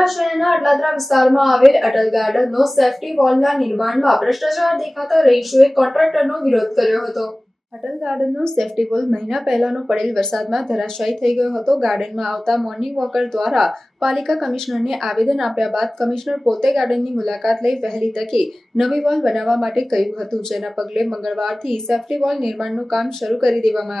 વડોદરા વિસ્તારમાં આવેલ અટલ ગાર્ડનનો સેફટી વોલના નિર્માણમાં ભ્રષ્ટાચાર દેખાતા રહીશોએ કોન્ટ્રાક્ટરનો વિરોધ કર્યો હતો. અટલ ગાર્ડનનો સેફટી વોલ મહિના પહેલાનો પડેલ વરસાદમાં ધરાશાયી થઈ ગયો હતો. ગાર્ડનમાં આવતા મોર્નિંગ વોકર દ્વારા પાલિકા કમિશનરને આવેદન આપ્યા બાદ કમિશનર પોતે ગાર્ડનની મુલાકાત લઈ વહેલી તકે નવી વોલ બનાવવા માટે કહ્યું હતું, જેના પગલે મંગળવારથી સેફ્ટી વોલ નિર્માણનું કામ શરૂ કરી દેવામાં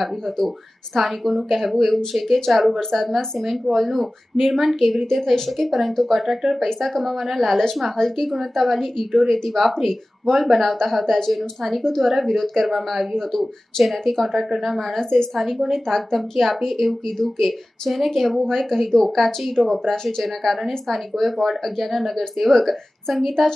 આવ્યું હતું. સ્થાનિકોનું કહેવું એવું છે કે ચાલુ વરસાદમાં સિમેન્ટ વોલનું નિર્માણ કેવી રીતે થઈ શકે, પરંતુ કોન્ટ્રાક્ટર પૈસા કમાવાના લાલચમાં હલકી ગુણવત્તાવાળી ઈંટો રેતી વાપરી વોલ બનાવતા હતા, જેનો સ્થાનિકો દ્વારા વિરોધ કરવામાં આવ્યું હતું. જેનાથી કોન્ટ્રાક્ટરના માણસે સ્થાનિકોને ધાક ધમકી આપી એવું કીધું કે જેને કહેવું હોય કહી દો, કાચી ઈંટો વપરાશે જેના કારણે સ્થાનિકોએ વોર્ડ અગિયારના નગરસેવક સંગીતા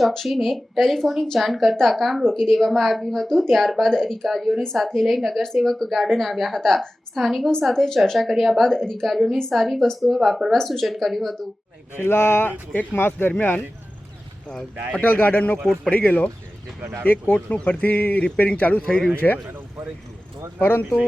ચોકસીને ટેલિફોનિક જાણ કરતા કામ રોકી દેવામાં આવ્યું હતું. ત્યારબાદ અધિકારીઓને સાથે લઈ નગરસેવક ગાર્ડન આવ્યા હતા. સ્થાનિકો સાથે ચર્ચા કર્યા બાદ અધિકારીઓને સારી વસ્તુઓ વાપરવા સૂચન કર્યું હતું. છેલ્લા એક માસ દરમિયાન અટલ ગાર્ડનનો કોટ પડી ગયેલો. એ કોટનું ફરીથી રિપેરિંગ ચાલુ થઈ રહ્યું છે. પરંતુ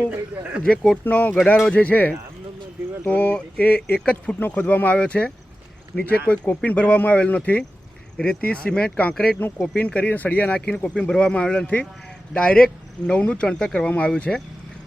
જે કોટનો ગડારો જે છે તો એ એક જ ફૂટનો ખોદવામાં આવ્યો છે. નીચે કોઈ કોપિન ભરવામાં આવેલ નથી. રેતી, સિમેન્ટ, કાંકરેટનું કોપિન કરીને સળિયા નાખીને કોપિન ભરવામાં આવેલ નથી. ડાયરેક્ટ નવનું ચણતર કરવામાં આવ્યું છે.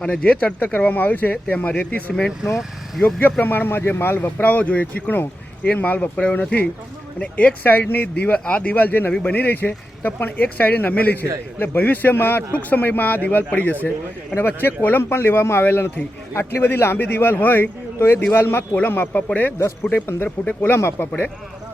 અને જે ચણતર કરવામાં આવ્યું છે તેમાં રેતી, સિમેન્ટનો યોગ્ય પ્રમાણમાં જે માલ વપરાવો જોઈએ ચીકણો એ માલ વપરાયો નથી. અને એક સાઈડની દિવાલ આ દિવાલ જે નવી બની રહી છે, તો પણ એક સાઈડે નમેલી છે. એટલે ભવિષ્યમાં ટૂંક સમયમાં આ દિવાલ પડી જશે. અને વચ્ચે કોલમ પણ લેવામાં આવેલા નથી. આટલી બધી લાંબી દિવાલ હોય, તો એ દિવાલમાં કોલમ આપવા પડે. દસ ફૂટે, પંદર ફૂટે કોલમ આપવા પડે.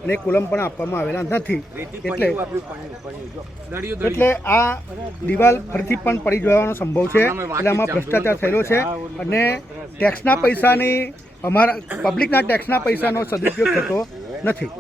અને કુલમ પણ આપવામાં આવેલા નથી. એટલે એટલે આ દિવાલ ફરીથી પણ પડી જવાનો સંભવ છે. એટલે આમાં ભ્રષ્ટાચાર થયેલો છે. અને ટેક્સના પૈસાની અમારા પબ્લિકના ટેક્સના પૈસાનો સદુપયોગ થતો નથી.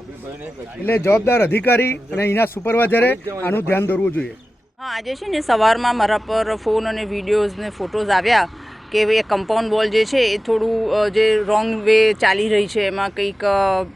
એટલે જવાબદાર અધિકારી અને અહીંના સુપરવાઇઝરે આનું ધ્યાન દોરવું જોઈએ. હા આજે છે ને સવારમાં મારા પર ફોન અને વિડીયોઝ ને ફોટોઝ આવ્યા. કે એ કમ્પાઉન્ડ વોલ જે છે એ થોડું જે રોંગ વે ચાલી રહી છે, એમાં કંઈક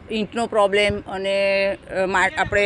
ઈંટનો પ્રોબ્લેમ અને આપણે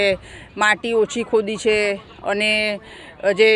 માટી ઓછી ખોદી છે અને જે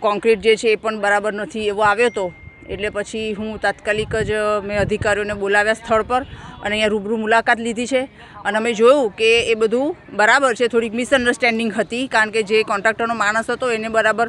કોન્ક્રીટ જે છે એ પણ બરાબર નથી એવો આવ્યો હતો એટલે પછી હું તાત્કાલિક જ મેં અધિકારીઓને બોલાવ્યા સ્થળ પર અને અહીંયા રૂબરૂ મુલાકાત લીધી છે. અને અમે જોયું કે એ બધું બરાબર છે, થોડીક મિસઅન્ડરસ્ટેન્ડિંગ હતી, કારણ કે જે કોન્ટ્રાક્ટરનો માણસ હતો એને બરાબર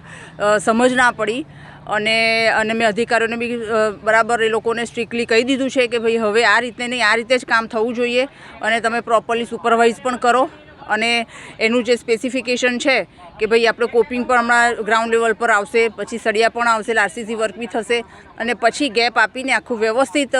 સમજ ના પડી. અને અને મેં અધિકારીઓને બી બરાબર એ લોકોને સ્ટ્રિક્ટલી કહી દીધું છે કે ભાઈ હવે આ રીતે નહીં, આ રીતે જ કામ થવું જોઈએ અને તમે પ્રોપરલી સુપરવાઇઝ પણ કરો. અને એનું જે સ્પેસિફિકેશન છે કે ભાઈ આપણે કોપિંગ પણ હમણાં ગ્રાઉન્ડ લેવલ પર આવશે, પછી સળિયા પણ આવશે લારસીસી વર્ક બી થશે અને પછી ગેપ આપીને આખું વ્યવસ્થિત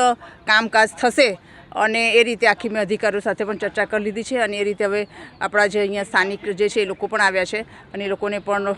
કામકાજ થશે. અને એ રીતે આખી મેં અધિકારીઓ સાથે પણ ચર્ચા કરી લીધી છે અને એ રીતે હવે આપણા જે અહીંયા સ્થાનિક જે છે એ લોકો પણ આવ્યા છે અને એ લોકોને પણ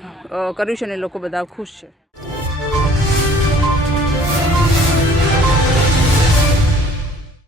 કર્યું છે અને એ લોકો બધા ખુશ છે.